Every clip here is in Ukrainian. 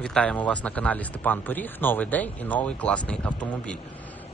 Вітаємо вас на каналі Степан Поріг. Новий день і новий класний автомобіль.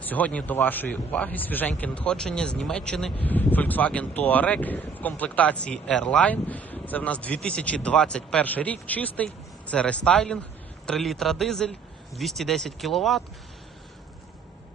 Сьогодні до вашої уваги свіженьке надходження з Німеччини Volkswagen Touareg в комплектації Airline. Це в нас 2021 рік, чистий, це рестайлінг, 3 літра дизель, 210 кВт.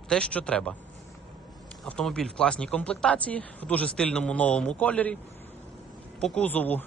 Те, що треба. Автомобіль в класній комплектації, в дуже стильному новому кольорі. По кузову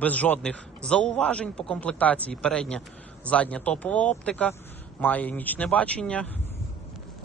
без жодних зауважень по комплектації. Передня, задня топова оптика, має нічне бачення,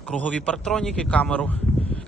кругові парктроніки, камеру,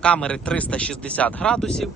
камери 360 градусів,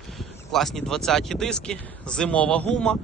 класні 20-ті диски, зимова гума.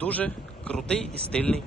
Дуже крутий і стильний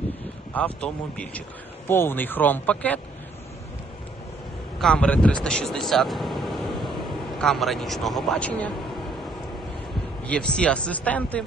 автомобільчик. Повний хром пакет. Камери 360, камера нічного бачення. Є всі асистенти.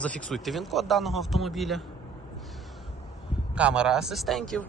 Зафіксуйте він-код даного автомобіля. Камера асистентів.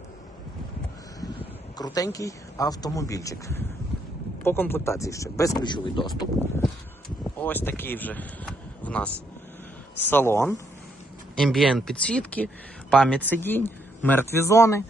Крутенький автомобільчик. По комплектації ще безключовий доступ. Ось такий вже в нас салон. Ембієнт підсвітки, пам'ять сидінь, мертві зони,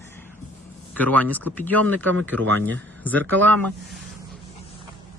керування склопідйомниками, керування зеркалами.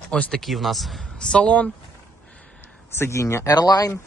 Ось такий в нас салон, сидіння Airline,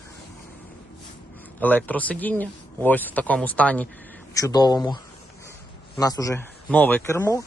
електросидіння. Ось в такому стані чудовому. У нас вже нове кермо.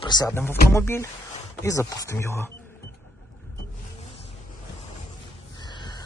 Присядемо в автомобіль і запустимо його.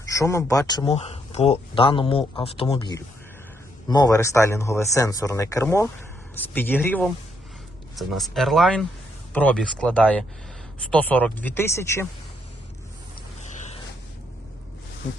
Що ми бачимо по даному автомобілю? Нове рестайлінгове сенсорне кермо з підігрівом. Це в нас Airline. Пробіг складає 142 тисячі.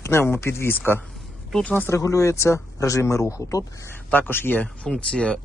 Пневмопідвізка. Тут у нас регулюється режими руху. Тут також є функція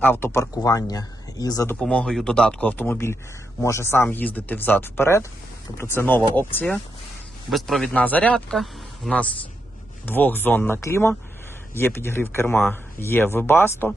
автопаркування, і за допомогою додатку автомобіль може сам їздити взад-вперед. Тобто це нова опція. Безпровідна зарядка. У нас двохзонна кліма, є підігрів керма, є вебасто.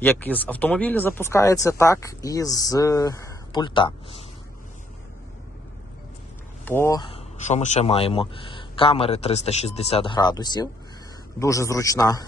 Як із автомобіля запускається, так і з пульта. По що ми ще маємо? Камери 360 градусів. Дуже зручна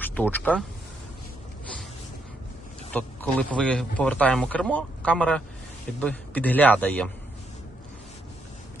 штучка. Тобто, коли повертаємо кермо, камера якби підглядає.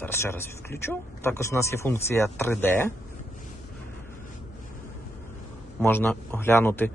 Зараз ще раз включу. Також у нас є функція 3D. Можна оглянути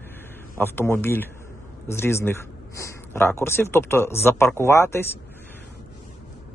автомобіль з різних ракурсів, тобто запаркуватись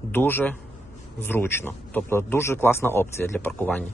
дуже зручно. Тобто дуже класна опція для паркування.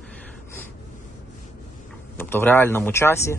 Тобто в реальному часі,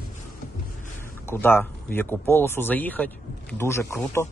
куди, в яку полосу заїхати, дуже круто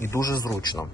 і дуже зручно.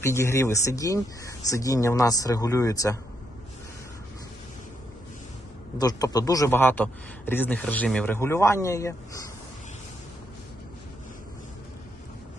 Підігріви сидінь. Сидіння в нас регулюються. Дуже- Тобто дуже багато різних режимів регулювання є.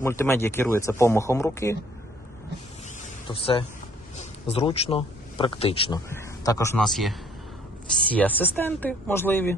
Мультимедіа керується помахом руки. То все зручно, практично. Також у нас є всі асистенти можливі.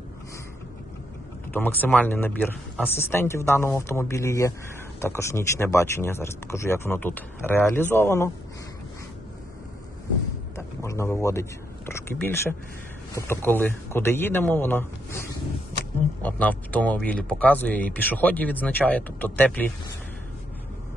Тобто максимальний набір асистентів в даному автомобілі є. Також нічне бачення. Зараз покажу, як воно тут реалізовано. Так, можна виводити трошки більше. Тобто, коли куди їдемо, воно от на автомобілі показує і пішоходів відзначає, тобто теплі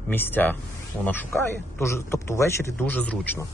місця воно шукає. Дуже, тобто ввечері дуже зручно.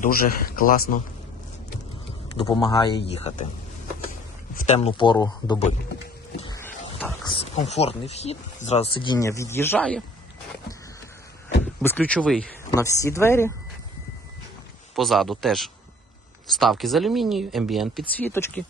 Дуже класно допомагає їхати в темну пору доби. Так, комфортний вхід, зразу сидіння від'їжджає. Безключовий на всі двері. Позаду теж вставки з алюмінію, ембієнт підсвіточки.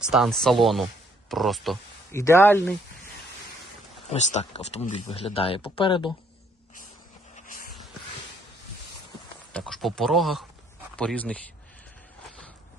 Стан салону просто ідеальний. Ось так автомобіль виглядає попереду. Також по порогах, по різних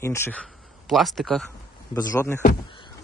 інших пластиках, без жодних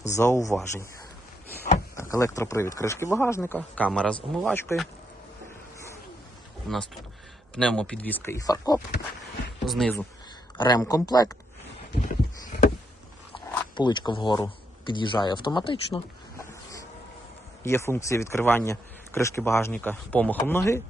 зауважень. Так, електропривід кришки багажника, камера з омивачкою. У нас тут пневмопідвізка і фаркоп. Знизу ремкомплект. Поличка вгору під'їжджає автоматично. Є функція відкривання кришки багажника помахом ноги.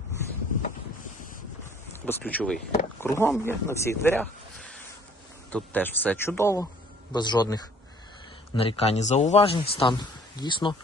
Безключовий кругом є на всіх дверях. Тут теж все чудово, без жодних нарікань і зауважень. Стан дійсно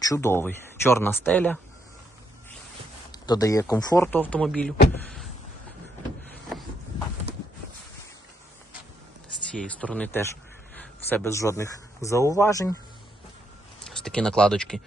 чудовий. Чорна стеля додає комфорту автомобілю. З цієї сторони теж все без жодних зауважень. Ось такі накладочки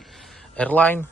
Airline.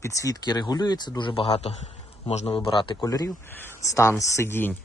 Підсвітки регулюються, дуже багато можна вибирати кольорів. Стан сидінь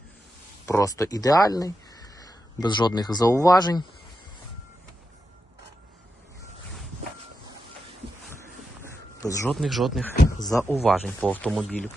просто ідеальний, без жодних зауважень. Без жодних жодних зауважень по автомобілю.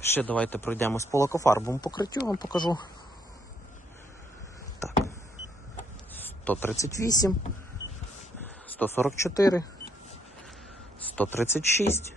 Ще давайте пройдемо з по лакофарбовому покриттю, вам покажу. Так. 138, 144, 136,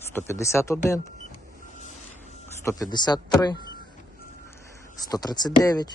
151, 153, 139,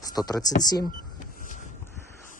137,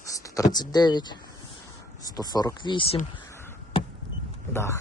139, 148, да.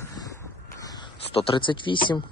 138,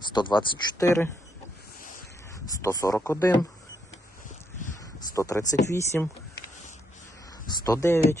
124, 141, 138, 109,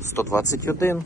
121,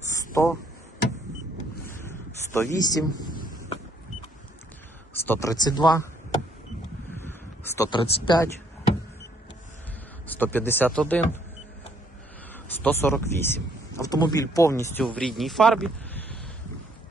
100, 108, 132, 135, 151, 148. Автомобіль повністю в рідній фарбі.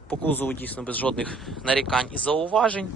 По кузову дійсно без жодних нарікань і зауважень.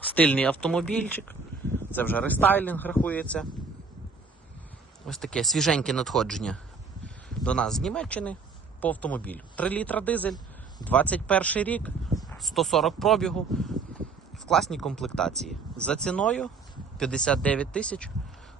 Стильний автомобільчик. Це вже рестайлінг рахується. Ось таке свіженьке надходження до нас з Німеччини по автомобілю. 3 літра дизель, 21 рік, 140 пробігу класній комплектації. За ціною 59 тисяч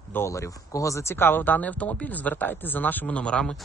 доларів. Кого зацікавив даний автомобіль, звертайтеся за нашими номерами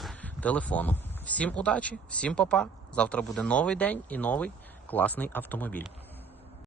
телефону. Всім удачі, всім папа. Завтра буде новий день і новий класний автомобіль.